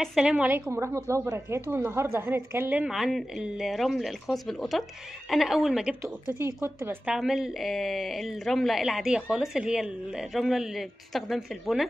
السلام عليكم ورحمة الله وبركاته. النهاردة هنتكلم عن الرمل الخاص بالقطط. أنا أول ما جبت قطتي كنت بستعمل آه، الرملة العادية خالص اللي هي الرملة اللي بتستخدم في البنى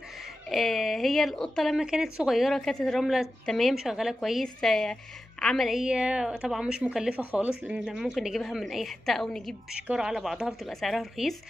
آه، هي القطة لما كانت صغيرة كانت الرملة تمام شغالة كويس آه، عملية طبعا مش مكلفة خالص لأن ممكن نجيبها من أي حتة أو نجيب شكارة على بعضها بتبقى سعرها رخيص.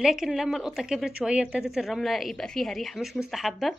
لكن لما القطة كبرت شوية ابتدت الرملة يبقى فيها ريحة مش مستحبة.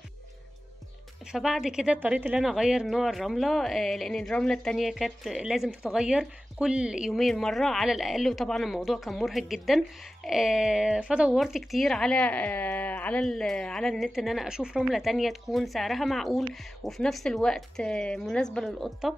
فبعد كده اضطريت إن أنا أغير نوع الرملة آه، لأن الرملة التانية كانت لازم تتغير كل يومين مرة على الأقل وطبعا الموضوع كان مرهق جدا آه، فدورت كتير على آه، على على النت إن أنا أشوف رملة تانية تكون سعرها معقول وفي نفس الوقت مناسبة للقطة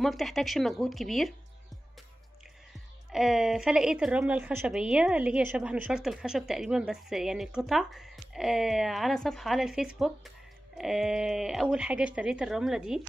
وما بتحتاجش مجهود كبير. فلقيت الرملة الخشبية اللي هي شبه نشارة الخشب تقريبا بس يعني قطع على صفحة على الفيسبوك. أول حاجة اشتريت الرملة دي.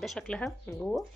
ده شكلها من جوه.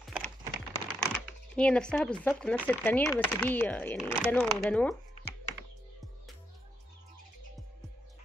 هي نفسها بالظبط نفس التانية بس دي آه، يعني ده نوع وده نوع.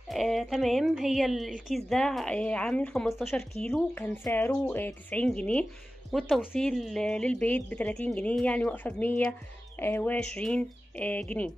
آه، تمام. هي ال- الكيس ده آه، عامل 15 كيلو. كان سعره آه، 90 جنيه. والتوصيل آه، للبيت ب 30 جنيه يعني واقفة بمية وعشرين جنيه. آه،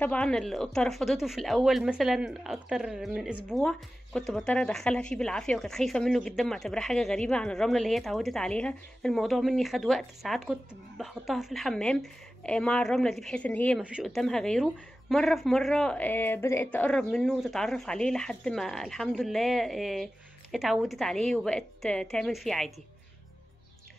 طبعا القطة رفضته في الأول مثلا أكتر من أسبوع. كنت بضطر أدخلها فيه بالعافية وكانت خايفة منه جدا معتبراه حاجة غريبة عن الرملة اللي هي اتعودت عليها. الموضوع مني خد وقت ساعات كنت بحطها في الحمام آه، مع الرملة دي بحيث إن هي مفيش قدامها غيره. مرة في مرة آه، بدأت تقرب منه وتتعرف عليه لحد ما الحمد لله آه، اتعودت عليه وبقت آه، تعمل فيه عادي.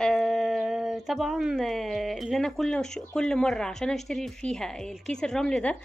آه طبعا آه، اللي أنا كل ش- كل مرة عشان أشتري فيها الكيس الرمل ده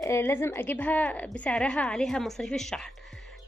آه لازم أجيبها بسعرها عليها مصاريف الشحن.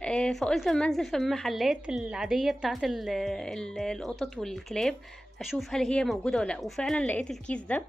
آه فقلت لما أنزل في المحلات العادية بتاعة ال- ال- القطط والكلاب أشوف هل هي موجودة ولا لأ. وفعلا لقيت الكيس ده.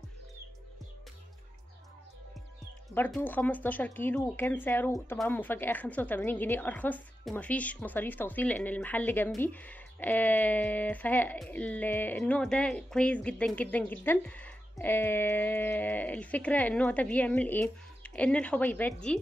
برضو 15 كيلو وكان سعره طبعا مفاجأة 85 جنيه أرخص ومفيش مصاريف توصيل لأن المحل جنبي. آه فالنوع ده كويس جدا جدا جدا. آه الفكرة النوع ده بيعمل إيه؟ إن الحبيبات دي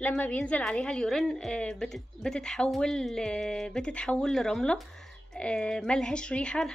لما بينزل عليها اليورين آه، بتت- بتتحول آه، بتتحول لرملة آه، ملهاش ريحة.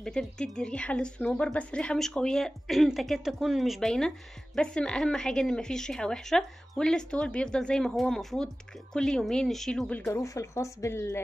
بتدي ريحة للصنوبر بس ريحة مش قوية. تكاد تكون مش باينة بس ما أهم حاجة إن مفيش ريحة وحشة والستول بيفضل زي ما هو مفروض. كل يومين نشيله بالجاروف الخاص بال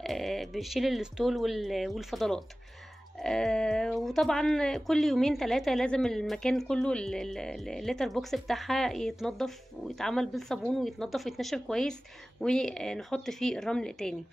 آه، بيشيل ال stool وال- والفضلات. آه، وطبعا كل يومين ثلاثة لازم المكان كله ال- ال- ال litter box بتاعها يتنضف ويتعمل بالصابون ويتنضف ويتنشف كويس ونحط فيه الرمل تاني.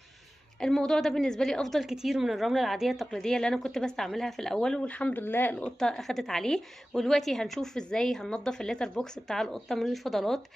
الموضوع ده بالنسبة لي أفضل كتير من الرملة العادية التقليدية اللي أنا كنت بستعملها في الأول والحمد لله القطة أخدت عليه. ودلوقتي هنشوف إزاي هننضف ال litter box بتاع القطة من الفضلات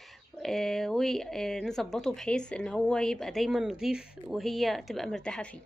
آه، ونظبطه بحيث إن هو يبقى دايما نظيف وهي تبقى مرتاحة فيه.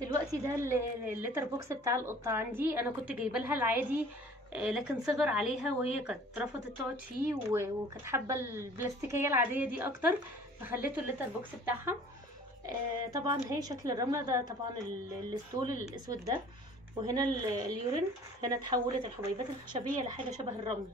دلوقتي ده ال- ال litter box بتاع القطة عندي. أنا كنت جايبة لها العادي آه، لكن صغر عليها وهي كانت رفضت تقعد فيه وكانت حابة البلاستيكية العادية دي أكتر فخليته ال litter box بتاعها. طبعا هي شكل الرملة ده طبعا ال- ال stool الأسود ده وهنا ال- ال urine هنا اتحولت الحبيبات الخشبية لحاجة شبه الرمل.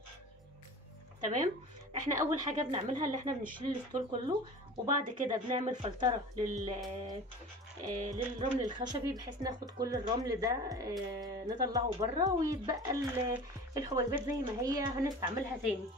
تمام؟ إحنا أول حاجة بنعملها اللي إحنا بنشيل ال stool كله وبعد كده بنعمل فلترة آه، للرمل الخشبي بحيث ناخد كل الرمل ده آه، نطلعه بره ويتبقى ال- الحبيبات زي ما هي هنستعملها تاني.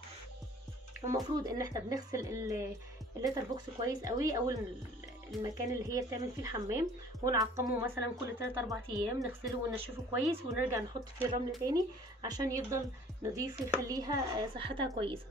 المفروض إن إحنا بنغسل ال- ال litter box كويس قوي أو ال- المكان اللي هي بتعمل فيه الحمام ونعقمه مثلا كل 3 4 أيام نغسله وننشفه كويس ونرجع نحط فيه الرمل تاني عشان يفضل نضيف ويخليها آه، صحتها كويسة.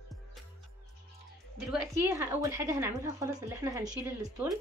دلوقتي أول حاجة هنعملها خالص اللي إحنا هنشيل الستول.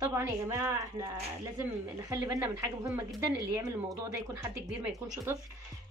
طبعا يا جماعة إحنا لازم نخلي بالنا من حاجة مهمة جدا اللي يعمل الموضوع ده يكون حد كبير ما يكونش طفل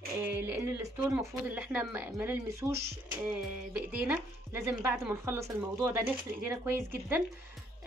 آه، لأن الستول المفروض ان إحنا ما نلمسوش آه، بإيدينا. لازم بعد ما نخلص الموضوع ده نغسل إيدينا كويس جدا.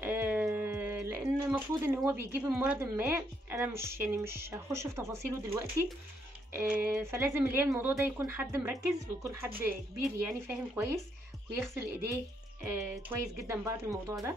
آه، لأن المفروض إن هو بيجيب من مرض ما. أنا مش يعني مش هخش في تفاصيله دلوقتي. آه، فلازم اللي هي الموضوع ده يكون حد مركز ويكون حد كبير يعني فاهم كويس ويغسل إيديه آه، كويس جدا بعد الموضوع ده.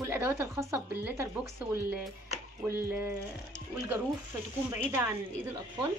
والأدوات الخاصة بال litter box وال وال والجاروف تكون بعيدة عن إيد الأطفال.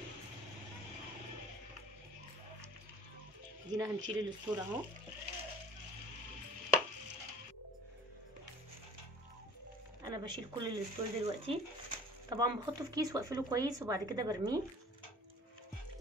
أدينا هنشيل ال stool أهو. بشيل كل ال stool دلوقتي. طبعا بحطه في كيس وأقفله كويس وبعد كده برميه.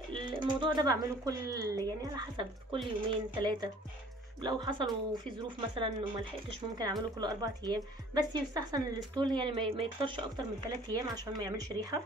الموضوع ده بعمله كل يعني على حسب كل يومين ثلاثة لو حصلوا في ظروف مثلا وما لحقتش ممكن أعمله كل أربع أيام. بس يستحسن ال stool يعني ما يكترش أكتر من 3 أيام عشان ما يعملش ريحة.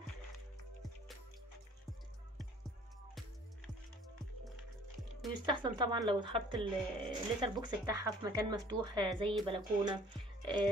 ويستحسن طبعا لو اتحط ال- ال litter box بتاعها في مكان مفتوح زي بلكونة.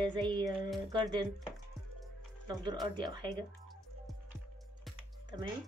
زي آه، garden لو دور أرضي أو حاجة. تمام؟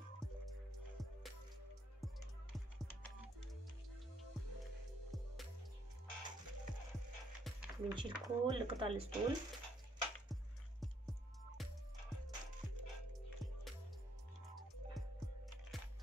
بنشيل كل قطع ال stool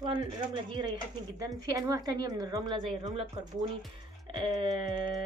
طبعا الرملة دي ريحتني جدا. في أنواع تانية من الرملة زي الرملة الكربوني آه،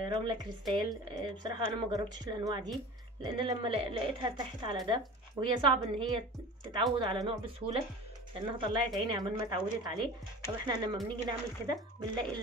رملة كريستال. آه، بصراحة أنا ما جربتش الأنواع دي لأن لما لقيتها ارتاحت على ده وهي صعب إن هي تتعود على نوع بسهولة لأنها طلعت عيني على ما اتعودت عليه. طب إحنا لما بنيجي نعمل كده بنلاقي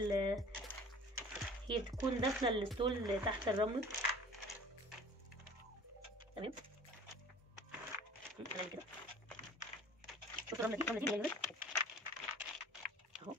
هي تكون داخلة ال stool تحت الرمل. تمام؟ كده. شوف الرمله دي الرمله دي اللي هي اهو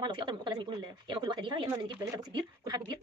طبعا لو في أكتر من قطه لازم يكون يا إما كل واحدة ليها يا إما نجيب litter box كبير يكون حجمه كبير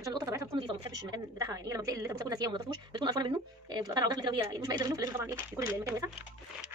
عشان القطه طبيعتها بتكون نظيفة ما بتحبش المكان بتاعها يعني لما بتلاقي ال litter box تكون ناسيه وما نظفتوش بتكون قرفانة منه آه، بتبقى طالعة وداخله كده وهي مش مقدره منه فلازم طبعا إيه يكون المكان واسع.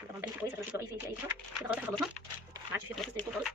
طبعا بقى كويس عشان أي في أي كده خلاص إحنا خلصنا. ما عادش في process خالص.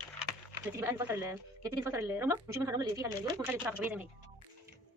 نبتدي بقى نفلتر نبتدي نفلتر الرمله ونشيل منها الرمل اللي فيها الجوانب ونخلي القطعة طبيعيه زي ما هي.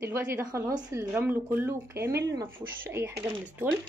دلوقتي ده خلاص الرمل كله كامل ما فيهوش أي حاجة من ال stool.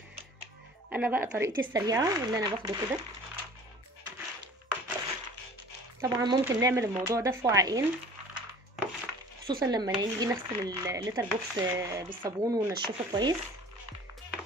أنا بقى طريقتي السريعة اللي أنا باخده كده. طبعا ممكن نعمل الموضوع ده في وعاءين خصوصا لما نيجي نغسل ال litter box بالصابون وننشفه كويس.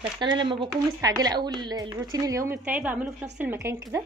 بس أنا لما بكون مستعجلة أو ال- الروتين اليومي بتاعي بعمله في نفس المكان كده.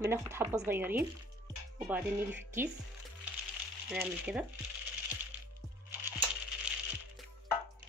بناخد حبة صغيرين وبعدين نيجي في الكيس نعمل كده.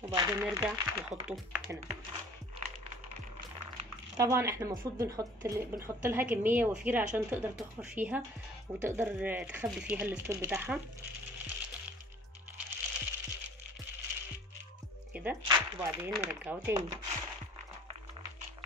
وبعدين نرجع نحطه هنا. طبعا إحنا المفروض بنحط بنحط لها كمية وفيرة عشان تقدر تحفر فيها. وتقدر تخبي فيها الستول بتاعها. كده. وبعدين نرجعه تاني.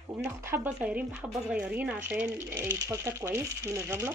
وبناخد حبة صغيرين بحبة صغيرين عشان يتفلتر كويس من الرملة.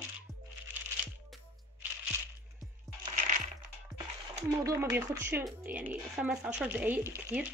الموضوع ما بياخدش يعني خمس عشر دقايق بالكتير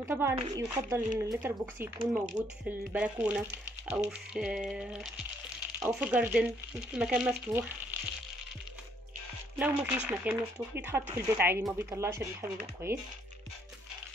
وطبعا يفضل إن اللتر بوكس يكون موجود في البلكونة أو في أو في جاردن في مكان مفتوح. لو ما فيش مكان مفتوح يتحط في البيت عادي ما بيطلعش ريحه بيبقى كويس.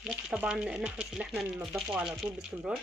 بس طبعا نحرص إن إحنا ننضفه على طول باستمرار.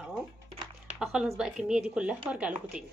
أهو. هخلص بقى الكمية دي كلها وأرجع لكم تاني.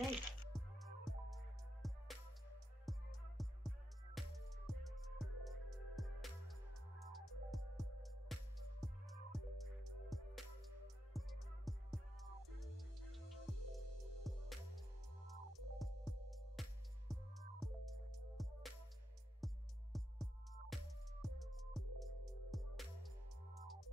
إزاي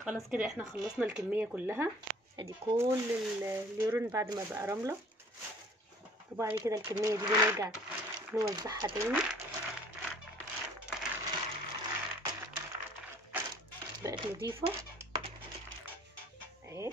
خلاص كده إحنا خلصنا الكمية كلها. ادي كل ال- اليورين بعد ما بقى رملة. وبعد كده الكمية دي بنرجع نوزعها تاني. بقت نضيفة. اهي.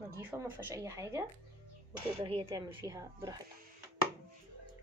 نظيفة ما فيهاش أي حاجة. وتقدر هي تعمل فيها براحتها.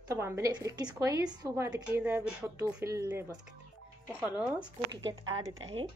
طبعا بنقفل الكيس كويس وبعد كده بنحطه في ال basket. وخلاص كوكي جت قعدت اهي.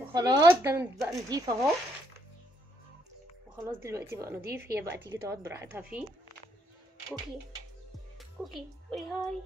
وخلاص ده بقى نضيف اهو. وخلاص دلوقتي بقى نضيف هي بقى تيجي تقعد براحتها فيه. كوكي. كوكي. قولي hi.